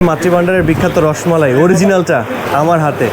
মাতৃভাণ্ডারের বিখ্যাত রসমালাই অরিজিনালটা আমার হাতে।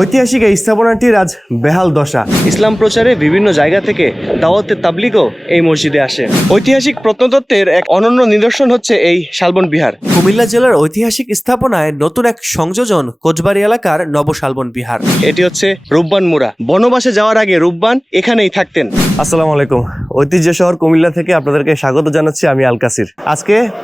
ঐতিহাসিক এই স্থাপনাটির আজ বেহাল দশা। ইসলাম প্রচারে বিভিন্ন জায়গা থেকে দাওয়াতে তাবলিগও এই মসজিদে আসে। ঐতিহাসিক প্রত্নতত্ত্বের এক অনন্য নিদর্শন হচ্ছে এই শালবন বিহার। কুমিল্লা জেলার ঐতিহাসিক স্থাপনায় নতুন এক সংযোজন কোচবাড়ি এলাকার নব শালবন বিহার। এটি হচ্ছে রূপবান মুরা বনবাসে যাওয়ার আগে রূপবান এখানেই থাকতেন। আসসালামু আলাইকুম। ঐতিহ্য শহর কুমিল্লা থেকে আপনাদেরকে স্বাগত জানাচ্ছি আমি আলকাসির। আজকে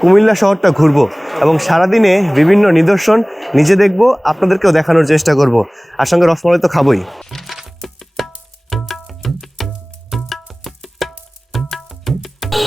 কুমিল্লা শহরটা ঘুরবো এবং সারাদিনে বিভিন্ন নিদর্শন নিজে দেখব আপনাদেরকেও দেখানোর চেষ্টা করব। আর সঙ্গে রসমালাই তো খাবোই।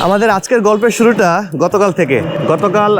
আমাদের আজকের গল্পের শুরুটা গতকাল থেকে। গতকাল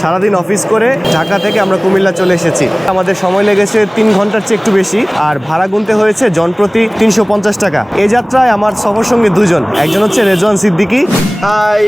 সারাদিন অফিস করে ঢাকা থেকে আমরা কুমিল্লা চলে এসেছি। আমাদের সময় লেগেছে তিন ঘণ্টার চেয়ে একটু বেশি, আর ভাড়া গুনতে হয়েছে জনপ্রতি তিনশো পঞ্চাশ টাকা। এ যাত্রায় আমার সফর সঙ্গে দুজন, একজন হচ্ছে রেজওয়ান সিদ্দিকী। হাই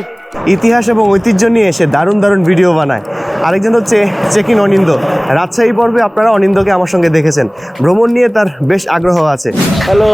ইতিহাস এবং ঐতিহ্য নিয়ে এসে দারুণ দারুণ ভিডিও বানায়। আরেকজন হচ্ছে চেকিন অনিন্দ রাজশাহী পর্বে আপনারা অনিন্দকে আমার সঙ্গে দেখেছেন। ভ্রমণ নিয়ে তার বেশ আগ্রহ আছে। হ্যালো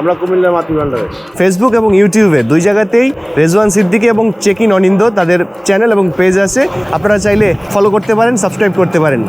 আমরা কুমিল্লার মাতৃভান্ডারে ফেসবুক এবং ইউটিউবে দুই জায়গাতেই রেজওয়ান সিদ্দিকী এবং চেকিন অনিন্দ তাদের চ্যানেল এবং পেজ আছে। আপনারা চাইলে ফলো করতে পারেন সাবস্ক্রাইব করতে পারেন।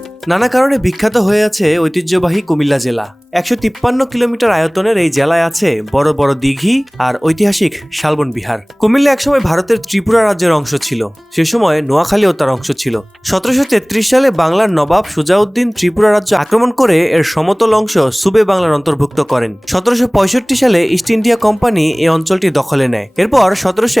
নানা কারণে বিখ্যাত হয়ে আছে ঐতিহ্যবাহী কুমিল্লা জেলা। একশো তিপ্পান্ন কিলোমিটার আয়তনের এই জেলায় আছে বড় বড় দিঘি আর ঐতিহাসিক শালবন বিহার। কুমিল্লা একসময় ভারতের ত্রিপুরা রাজ্যের অংশ ছিল। সে সময় নোয়াখালীও তার অংশ ছিল। সতেরোশো তেত্রিশ সালে বাংলার নবাব সুজাউদ্দিন ত্রিপুরা রাজ্য আক্রমণ করে এর সমতল অংশ সুবে বাংলার অন্তর্ভুক্ত করেন। সতেরোশো পঁয়ষট্টি সালে ইস্ট ইন্ডিয়া কোম্পানি এই অঞ্চলটি দখলে নেয়। এরপর সতেরোশো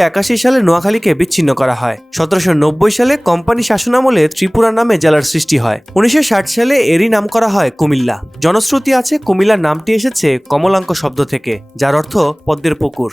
একাশি সালে নোয়াখালীকে বিচ্ছিন্ন করা হয়। সতেরোশো নব্বই সালে কোম্পানি শাসনামলে ত্রিপুরা নামে জেলার সৃষ্টি হয়। উনিশশো ষাট সালে এরই নাম করা হয় কুমিল্লা। জনশ্রুতি আছে কুমিল্লার নামটি এসেছে কমলাঙ্ক শব্দ থেকে, যার অর্থ পদ্মের পুকুর।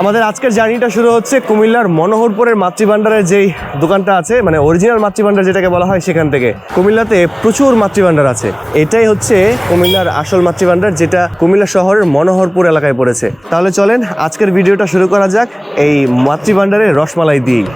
আমাদের আজকের জার্নিটা শুরু হচ্ছে কুমিল্লার মনোহরপুরের মাতৃভাণ্ডারের যেই দোকানটা আছে মানে অরিজিনাল মাতৃভাণ্ডার যেটাকে বলা হয় সেখান থেকে। কুমিল্লাতে প্রচুর মাতৃভাণ্ডার আছে। এটাই হচ্ছে কুমিল্লার আসল মাতৃভাণ্ডার, যেটা কুমিল্লা শহরের মনোহরপুর এলাকায় পড়েছে। তাহলে চলেন, আজকের ভিডিওটা শুরু করা যাক এই মাতৃভাণ্ডারের রসমালাই দিয়েই।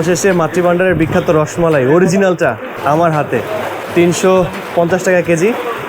অবশেষে মাতৃভাণ্ডারের বিখ্যাত রসমালাই অরিজিনালটা আমার হাতে। তিনশো পঞ্চাশ টাকা কেজি,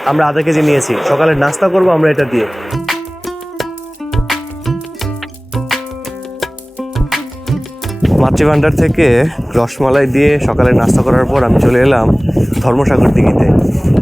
আমরা আধা কেজি নিয়েছি। সকালে নাস্তা করব আমরা এটা দিয়ে। মাতৃভাণ্ডার থেকে রসমালাই দিয়ে সকালে নাস্তা করার পর আমি চলে এলাম ধর্মসাগর দিঘিতে।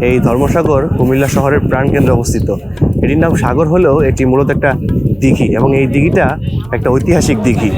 এই ধর্মসাগর কুমিল্লা শহরের প্রাণকেন্দ্রে অবস্থিত। এটির নাম সাগর হলেও এটি মূলত একটা দিঘি এবং এই দিঘিটা একটা ঐতিহাসিক দিঘি।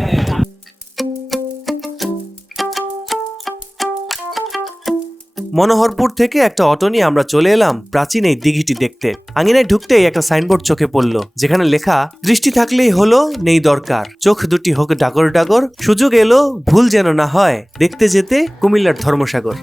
মনোহরপুর থেকে একটা অটো নিয়ে আমরা চলে এলাম প্রাচীন এই দিঘিটি দেখতে। আঙিনায় ঢুকতেই একটা সাইনবোর্ড চোখে পড়ল, যেখানে লেখা, দৃষ্টি থাকলেই হলো, নেই দরকার। চোখ দুটি হোক ডাগর ডাগর, সুযোগ এলো, ভুল যেন না হয়, দেখতে যেতে কুমিল্লার ধর্মসাগর।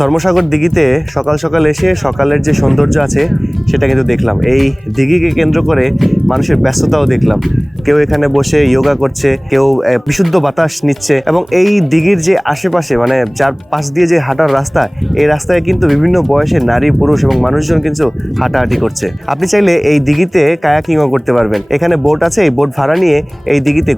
ধর্মসাগর দিঘিতে সকাল সকাল এসে সকালের যে সৌন্দর্য আছে, সেটা কিন্তু দেখলাম। এই দিঘিকে কেন্দ্র করে মানুষের ব্যস্ততাও দেখলাম। কেউ এখানে বসে যোগা করছে, কেউ বিশুদ্ধ বাতাস নিচ্ছে এবং এই দিঘির যে আশেপাশে মানে যার পাশ দিয়ে যে হাঁটার রাস্তা, এই রাস্তায় কিন্তু বিভিন্ন বয়সে নারী, পুরুষ এবং মানুষজন কিন্তু হাঁটাহাঁটি করছে। আপনি চাইলে এই দিঘিতে কায়াকিংও করতে পারবেন। এখানে বোট আছে, এই বোট ভাড়া নিয়ে এই দিঘিতে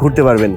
ঘুরতে পারবেন।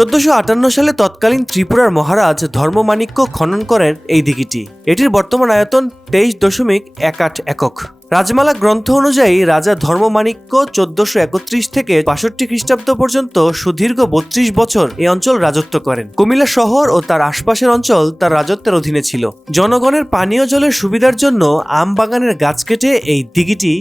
চোদ্দশো আটান্ন সালে তৎকালীন ত্রিপুরার মহারাজ ধর্মমাণিক্য খনন করেন এই দিঘিটি। এটির বর্তমান আয়তন তেইশ দশমিক এক আট একক। রাজমালা গ্রন্থ অনুযায়ী রাজা ধর্মমাণিক্য চোদ্দশো একত্রিশ থেকে বাষট্টি খ্রিস্টাব্দ পর্যন্ত সুদীর্ঘ বত্রিশ বছর এই অঞ্চল রাজত্ব করেন। কুমিল্লা শহর ও তার আশপাশের অঞ্চল তার রাজত্বের অধীনে ছিল। জনগণের পানীয় জলের সুবিধার জন্য আম বাগানের গাছ কেটে এই দিঘিটি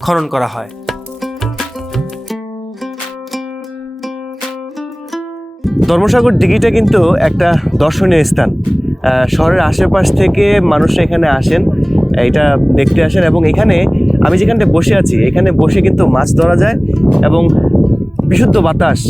খনন করা হয়। ধর্মসাগর দিঘিটা কিন্তু একটা দর্শনীয় স্থান। শহরের আশেপাশ থেকে মানুষরা এখানে আসেন, এটা দেখতে আসেন এবং এখানে আমি যেখানটায় বসে আছি, এখানে বসে কিন্তু মাছ ধরা যায় এবং বিশুদ্ধ বাতাস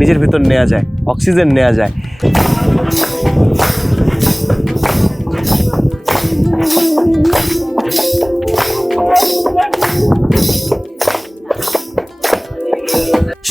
নিজের ভেতর নেওয়া যায়, অক্সিজেন নেওয়া যায়।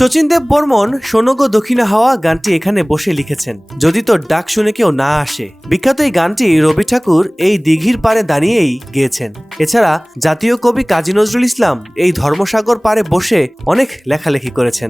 শচীন দেব বর্মন, সোনগো দক্ষিণা হাওয়া গানটি এখানে বসে লিখেছেন। যদি তোর ডাক শুনে কেউ না আসে, বিখ্যাত এই গানটি রবি ঠাকুর এই দিঘির পারে দাঁড়িয়েই গেয়েছেন। এছাড়া জাতীয় কবি কাজী নজরুল ইসলাম এই ধর্মসাগর পারে বসে অনেক লেখালেখি করেছেন।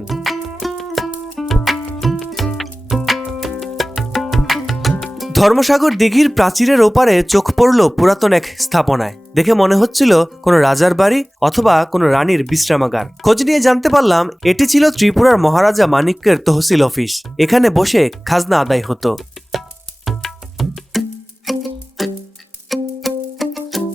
ধর্মসাগর দিঘির প্রাচীরের ওপারে চোখ পড়ল পুরাতন এক স্থাপনায়। দেখে মনে হচ্ছিল কোনো রাজার বাড়ি অথবা কোনো রানীর বিশ্রামাগার। খোঁজ নিয়ে জানতে পারলাম, এটি ছিল ত্রিপুরার মহারাজা মানিক্যের তহসিল অফিস। এখানে বসে খাজনা আদায় হতো।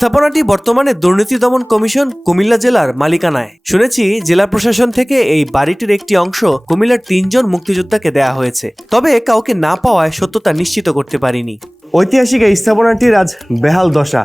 স্থাপনাটি বর্তমানে দুর্নীতি দমন কমিশন কুমিল্লা জেলার মালিকানায়। শুনেছি জেলা প্রশাসন থেকে এই বাড়িটির একটি অংশ কুমিল্লার তিনজন মুক্তিযোদ্ধাকে দেয়া হয়েছে। তবে কাউকে না পাওয়ায় সত্যতা নিশ্চিত করতে পারিনি। ঐতিহাসিক এই স্থাপনাটির আজ বেহাল দশা।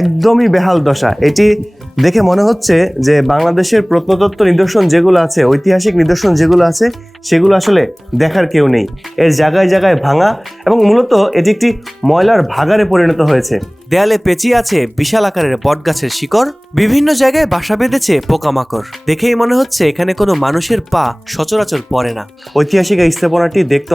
একদমই বেহাল দশা। এটি দেখে মনে হচ্ছে যে বাংলাদেশের প্রত্নতত্ত্ব নিদর্শন যেগুলো আছে, ঐতিহাসিক নিদর্শন যেগুলো আছে, সেগুলো আসলে দেখার কেউ নেই। এর জায়গায় জায়গায় ভাঙা এবং মূলত এটি একটি ময়লার ভাগারে পরিণত হয়েছে। দেয়ালে পেঁচিয়ে আছে বিশাল আকারের বটগাছের শিকড়। বিভিন্ন জায়গায় বাসা বেঁধেছে পোকামাকড়। দেখেই মনে হচ্ছে এখানে কোনো মানুষের পা সচরাচর পড়ে না। ঐতিহাসিক এই স্থাপনাটি দেখতে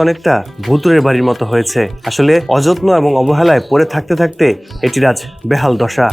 অনেকটা ভুতুরের বাড়ির মতো হয়েছে। আসলে অযত্ন এবং অবহেলায় পড়ে থাকতে থাকতে এটির আজ বেহাল দশা।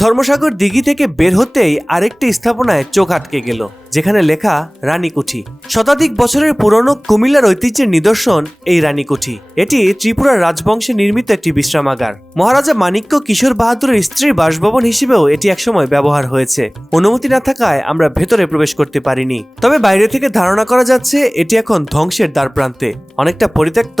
ধর্মসাগর দিঘি থেকে বের হতেই আরেকটি স্থাপনায় চোখ আটকে গেল, যেখানে লেখা রানীকুঠি। শতাধিক বছরের পুরনো কুমিল্লার ঐতিহ্যের নিদর্শন এই রানীকুঠি। এটি ত্রিপুরার রাজবংশে নির্মিত একটি বিশ্রামাগার। মহারাজা মানিক্য কিশোর বাহাদুরের স্ত্রীর বাসভবন হিসেবেও এটি একসময় ব্যবহার হয়েছে। অনুমতি না থাকায় আমরা ভেতরে প্রবেশ করতে পারিনি। তবে বাইরে থেকে ধারণা করা যাচ্ছে, এটি এখন ধ্বংসের দ্বার প্রান্তে অনেকটা পরিত্যক্ত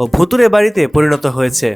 ও ভুতুরে বাড়িতে পরিণত হয়েছে।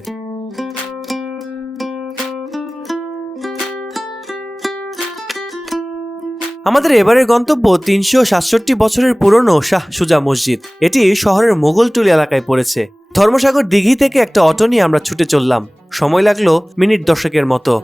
আমাদের এবারের গন্তব্য তিনশো সাতষট্টি বছরের পুরনো শাহ সুজা মসজিদ। এটি শহরের মোগলটুলি এলাকায় পড়েছে। ধর্মসাগর দিঘি থেকে একটা অটো নিয়ে আমরা ছুটে চললাম। সময় লাগল মিনিট দশকের মতো।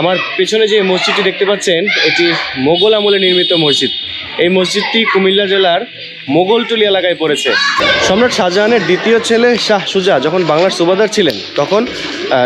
আমার পেছনে যে মসজিদটি দেখতে পাচ্ছেন, এটি মোগল আমলে নির্মিত মসজিদ। এই মসজিদটি কুমিল্লা জেলার মোগলটুলি এলাকায় পড়েছে। সম্রাট শাহজাহানের দ্বিতীয় ছেলে শাহ সুজা যখন বাংলার সুবাদার ছিলেন, তখন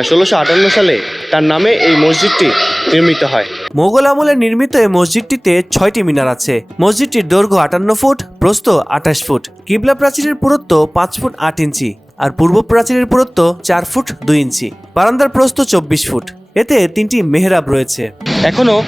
ষোলোশো আটান্ন সালে তার নামে এই মসজিদটি নির্মিত হয়। মোগল আমলে নির্মিত এই মসজিদটিতে ছয়টি মিনার আছে। মসজিদটির দৈর্ঘ্য আটান্ন ফুট, প্রস্থ আঠাশ ফুট। কিবলা প্রাচীরের পুরুত্ব পাঁচ ফুট আট ইঞ্চি আর পূর্ব প্রাচীরের পুরুত্ব চার ফুট দুই ইঞ্চি। বারান্দার প্রস্থ চব্বিশ ফুট। এতে তিনটি মেহরাব রয়েছে। এখনও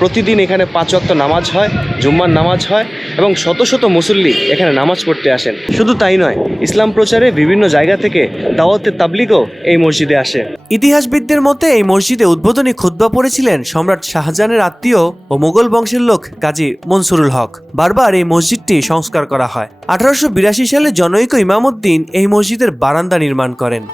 প্রতিদিন এখানে পাঁচ ওয়াক্ত নামাজ হয় জুম্মার নামাজ হয় এবং শত শত মুসল্লি এখানে নামাজ পড়তে আসেন। শুধু তাই নয় ইসলাম প্রচারে বিভিন্ন জায়গা থেকে দাওয়াতে তাবলিগও এই মসজিদে আসে। ইতিহাসবিদদের মতে এই মসজিদে উদ্বোধনী খুতবা পড়েছিলেন সম্রাট শাহজাহানের আত্মীয় ও মোগল বংশের লোক কাজী মনসুরুল হক। বারবার এই মসজিদটি সংস্কার করা হয়। আঠারোশো বিরাশি সালে জনৈক ইমামুদ্দিন এই মসজিদের বারান্দা নির্মাণ করেন।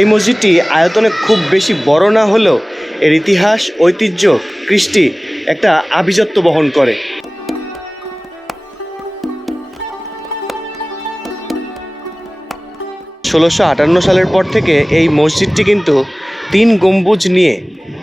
এই মসজিদটি আয়তনে খুব বেশি বড় না হলেও এর ইতিহাস, ঐতিহ্য, কৃষ্টি একটা আভিজাত্য বহন করে। ষোলোশো আটান্ন সালের পর থেকে এই মসজিদটি কিন্তু তিন গম্বুজ নিয়ে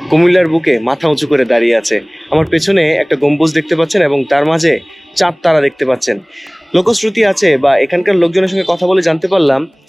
কুমিল্লার বুকে মাথা উঁচু করে দাঁড়িয়ে আছে। আমার পেছনে একটা গম্বুজ দেখতে পাচ্ছেন এবং তার মাঝে চাঁদ তারা দেখতে পাচ্ছেন। লোকশ্রুতি আছে বা এখানকার লোকজনের সঙ্গে কথা বলে জানতে পারলাম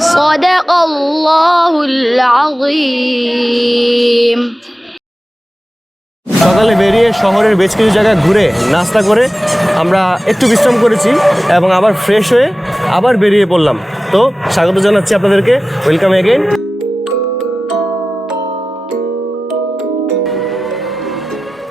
صدق الله العظيم সকালে বেরিয়ে শহরের বেশ কিছু জায়গায় ঘুরে নাস্তা করে আমরা একটু বিশ্রাম করেছি এবং আবার ফ্রেশ হয়ে আবার বেরিয়ে পড়লাম তো স্বাগত জানাচ্ছি আপনাদেরকে ওয়েলকাম এগেইন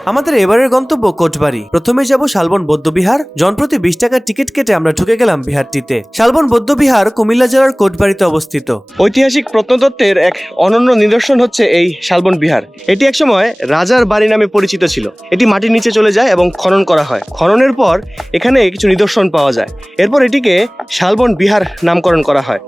আমাদের এবারের গন্তব্য কোটবাড়ি। প্রথমে যাব শালবন বৌদ্ধবিহার। জনপ্রতি বিশ টাকার টিকিট কেটে আমরা ঢুকে গেলাম বিহারটিতে। শালবন বৌদ্ধবিহার কুমিল্লা জেলার কোটবাড়িতে অবস্থিত। ঐতিহাসিক প্রত্নতত্ত্বের এক অনন্য নিদর্শন হচ্ছে এই শালবন বিহার। এটি একসময় রাজার বাড়ি নামে পরিচিত ছিল। এটি মাটির নিচে চলে যায় এবং খনন করা হয়। খননের পর এখানে কিছু নিদর্শন পাওয়া যায়। এরপর এটিকে শালবন বিহার নামকরণ করা হয়।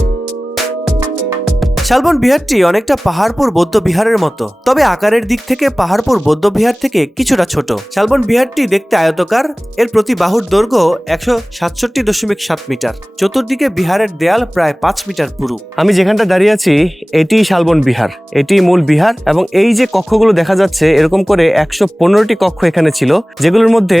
শালবন বিহারটি অনেকটা পাহাড়পুর বৌদ্ধ বিহারের মতো। তবে আকারের দিক থেকে পাহাড়পুর বৌদ্ধ বিহার থেকে কিছুটা ছোট। শালবন বিহারটি দেখতে আয়তকার। এর প্রতি বাহুর দৈর্ঘ্য একশো সাতষট্টি দশমিক সাত মিটার। চতুর্দিকে বিহারের দেয়াল প্রায় পাঁচ মিটার পুরু। আমি যেখানটা দাঁড়িয়ে আছি, এটি শালবন বিহার। এটি মূল বিহার এবং এই যে কক্ষগুলো দেখা যাচ্ছে, এরকম করে একশো পনেরোটি কক্ষ এখানে ছিল, যেগুলোর মধ্যে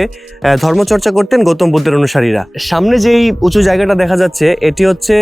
ধর্মচর্চা করতেন গৌতম বুদ্ধের অনুসারীরা। সামনে যেই উঁচু জায়গাটা দেখা যাচ্ছে, এটি হচ্ছে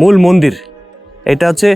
মূল মন্দির। এটা হচ্ছে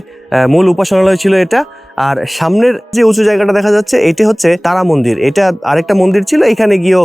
মূল উপাসনালয় ছিল এটা। আর সামনের যে উঁচু জায়গাটা দেখা যাচ্ছে, এটি হচ্ছে তারা মন্দির। এটা আরেকটা মন্দির ছিল, এখানে গিয়েও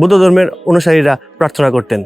বুদ্ধ ধর্মের অনুসারীরা প্রার্থনা করতেন।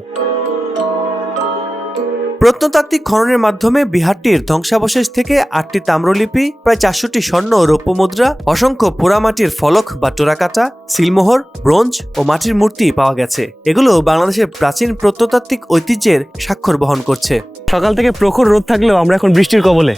প্রত্নতাত্ত্বিক খননের মাধ্যমে বিহারটির ধ্বংসাবশেষ থেকে আটটি তাম্রলিপি প্রায় চারশোটি স্বর্ণ ও রৌপ্য মুদ্রা অসংখ্য পোড়ামাটির ফলক বা টোরাকাটা সিলমোহর ব্রোঞ্জ ও মাটির মূর্তি পাওয়া গেছে। এগুলো বাংলাদেশের প্রাচীন প্রত্নতাত্ত্বিক ঐতিহ্যের স্বাক্ষর বহন করছে। সকাল থেকে প্রখর রোদ থাকলেও আমরা এখন বৃষ্টির কবলে।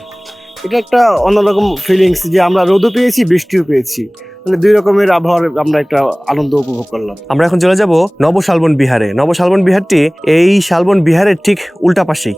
এটা একটা অন্যরকম ফিলিংস যে আমরা রোদও পেয়েছি বৃষ্টিও পেয়েছি। মানে দুই রকমের আবহাওয়ার আমরা একটা আনন্দ উপভোগ করলাম। আমরা এখন চলে যাব নবশালবন বিহারে। নবশালবন বিহারটি এই শালবন বিহারের ঠিক উল্টা পাশেই।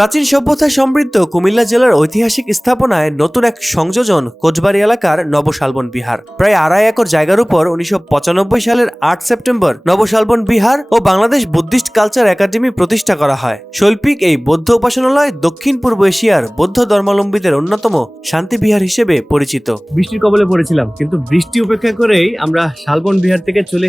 প্রাচীন সভ্যতায় সমৃদ্ধ কুমিল্লা জেলার ঐতিহাসিক স্থাপনায় নতুন এক সংযোজন কোচবাড়ি এলাকার নবশালবন বিহার। প্রায় আড়াই একর জায়গার উপর উনিশশো পঁচানব্বই সালের আট সেপ্টেম্বর নবশালবন বিহার ও বাংলাদেশ বুদ্ধিস্ট কালচার একাডেমি প্রতিষ্ঠা করা হয়। শৈল্পিক এই বৌদ্ধ উপাসনালয় দক্ষিণ পূর্ব এশিয়ার বৌদ্ধ ধর্মাবলম্বীদের অন্যতম শান্তি বিহার হিসেবে পরিচিত। বৃষ্টির কবলে পড়েছিলাম, কিন্তু বৃষ্টি উপেক্ষা করেই আমরা শালবন বিহার থেকে চলে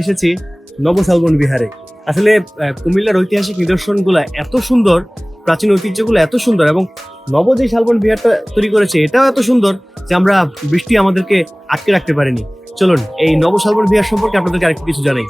এসেছি নবশালবন বিহারে। আসলে কুমিল্লার ঐতিহাসিক নিদর্শনগুলো এত সুন্দর প্রাচীন ঐতিহ্যগুলো এত সুন্দর এবং নব যে শালবন বিহারটা তৈরি করেছে, এটাও এত সুন্দর যে আমরা বৃষ্টি আমাদেরকে আটকে রাখতে পারিনি। চলুন, এই নব শালবন বিহার সম্পর্কে আপনাদেরকে আরেকটু কিছু জানাই।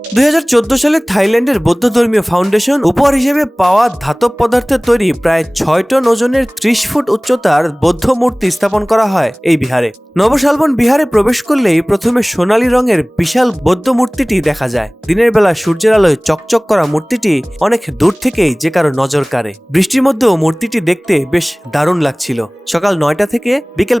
দুই হাজার চোদ্দ সালে থাইল্যান্ডের বৌদ্ধ ধর্মীয় ফাউন্ডেশন উপহার হিসেবে পাওয়া ধাতব পদার্থের তৈরি প্রায় ছয় টন ওজনের ত্রিশ ফুট উচ্চতার বৌদ্ধ মূর্তি স্থাপন করা হয় এই বিহারে। নবশালবন বিহারে প্রবেশ করলেই প্রথমে সোনালী রঙের বিশাল বৌদ্ধ মূর্তিটি দেখা যায়। দিনের বেলা সূর্যের আলোয় চকচক করা মূর্তিটি অনেক দূর থেকেই যে কারও নজর কাড়ে। বৃষ্টির মধ্যেও মূর্তিটি দেখতে বেশ দারুণ লাগছিল। সকাল নয়টা থেকে বিকেল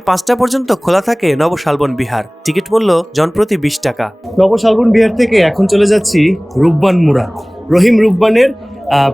পাঁচটা পর্যন্ত খোলা থাকে নবশালবন বিহার। টিকিট মূল্য জনপ্রতি বিশ টাকা। নবশালবন বিহার থেকে এখন চলে যাচ্ছি রূপবান মুরা রহিম রূপবানের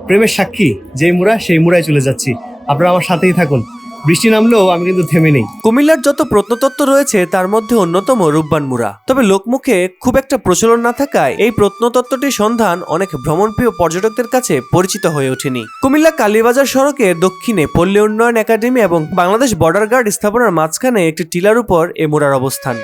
প্রেমের সাক্ষী যে মুরা সেই মুরায় চলে যাচ্ছি। আপনারা আমার সাথেই থাকুন। বৃষ্টি নামলেও আমি কিন্তু থেমে নেই। কুমিল্লার যত প্রত্নতত্ত্ব রয়েছে, তার মধ্যে অন্যতম রূপবান মুরা তবে লোকমুখে খুব একটা প্রচলন না থাকায় এই প্রত্নতত্ত্বটির সন্ধান অনেক ভ্রমণপ্রিয় পর্যটকদের কাছে পরিচিত হয়ে ওঠেনি। কুমিল্লা কালীবাজার সড়কে দক্ষিণে পল্লী উন্নয়ন একাডেমি এবং বাংলাদেশ বর্ডার গার্ড স্থাপনার মাঝখানে একটি টিলার উপর এ মুরার অবস্থান।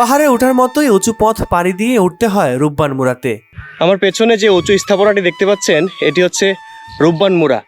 পাহাড়ে ওঠার মতোই উঁচু পথ পাড়ি দিয়ে উঠতে হয় রূপবান মুরাতে আমার পেছনে যে উঁচু স্থাপনাটি দেখতে পাচ্ছেন এটি হচ্ছে রূপবান মুরা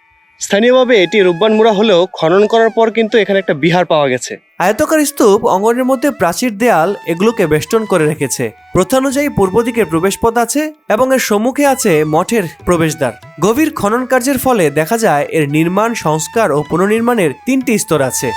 স্থানীয়ভাবে এটি রূপবান মুরা হলেও খনন করার পর কিন্তু এখানে একটা বিহার পাওয়া গেছে। আয়তকার স্তূপ অঙ্গনের মধ্যে প্রাচীর দেয়াল এগুলোকে বেষ্টন করে রেখেছে। প্রথানুযায়ী পূর্ব দিকে প্রবেশপথ আছে এবং এর সম্মুখে আছে মঠের প্রবেশদ্বার। গভীর খনন কার্যের ফলে দেখা যায় এর নির্মাণ সংস্কার ও পুনর্নির্মাণের তিনটি স্তর আছে।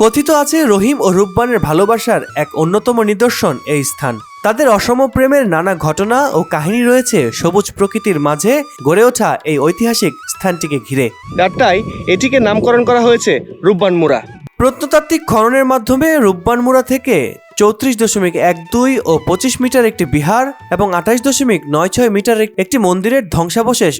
কথিত আছে রহিম ও রূপবানের ভালোবাসার এক অন্যতম নিদর্শন এই স্থান। তাদের অসম প্রেমের নানা ঘটনা ও কাহিনী রয়েছে সবুজ প্রকৃতির মাঝে গড়ে ওঠা এই ঐতিহাসিক স্থানটিকে ঘিরে। ডাক্তাই এটিকে নামকরণ করা হয়েছে রূপবান মুরা প্রত্নতাত্ত্বিক খননের মাধ্যমে রূপবান মুরা থেকে চৌত্রিশ দশমিক এক দুই ও পঁচিশ মিটার একটি বিহার এবং আঠাশ দশমিক নয় ছয় মিটার একটি মন্দিরের ধ্বংসাবশেষ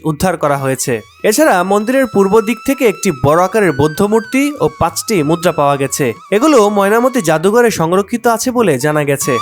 উদ্ধার করা হয়েছে। এছাড়া মন্দিরের পূর্ব দিক থেকে একটি বড় আকারের বৌদ্ধ মূর্তি ও পাঁচটি মুদ্রা পাওয়া গেছে। এগুলো ময়নামতি জাদুঘরে সংরক্ষিত আছে বলে জানা গেছে।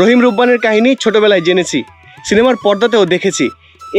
রহিম রূপবানের কাহিনী ছোটবেলায় জেনেছি। সিনেমার পর্দাতেও দেখেছি।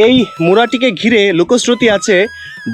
এই মুরাটিকে ঘিরে লোকশ্রুতি আছে,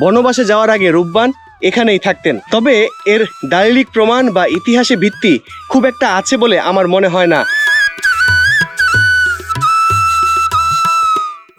বনবাসে যাওয়ার আগে রূপবান এখানেই থাকতেন। তবে এর দালিলিক প্রমাণ বা ইতিহাসে ভিত্তি খুব একটা আছে বলে আমার মনে হয় না।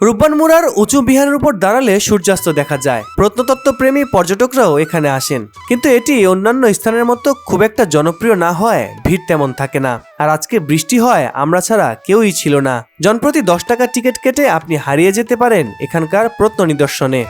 রূপবান মুরার উঁচু বিহারের উপর দাঁড়ালে সূর্যাস্ত দেখা যায়। প্রত্নতত্ত্ব প্রেমী পর্যটকরাও এখানে আসেন। কিন্তু এটি অন্যান্য স্থানের মতো খুব একটা জনপ্রিয় না হয় ভিড় তেমন থাকে না। আর আজকে বৃষ্টি হয়, আমরা ছাড়া কেউই ছিল না। জনপ্রতি দশ টাকার টিকিট কেটে আপনি হারিয়ে যেতে পারেন এখানকার প্রত্ন নিদর্শনে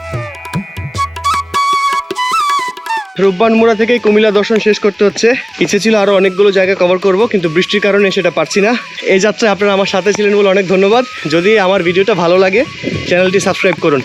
রূপবান মোড়া থেকে কুমিল্লা দর্শন শেষ করতে হচ্ছে। ইচ্ছে ছিল আরও অনেকগুলো জায়গা কভার করব, কিন্তু বৃষ্টির কারণে সেটা পারছি না। এই যাত্রায় আপনারা আমার সাথে ছিলেন বলে অনেক ধন্যবাদ। যদি আমার ভিডিওটা ভালো লাগে, চ্যানেলটি সাবস্ক্রাইব করুন।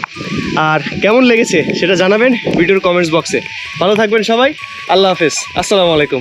আর কেমন লেগেছে সেটা জানাবেন ভিডিওর কমেন্টস বক্সে ভালো থাকবেন সবাই, আল্লাহ হাফেজ। আসসালামু আলাইকুম।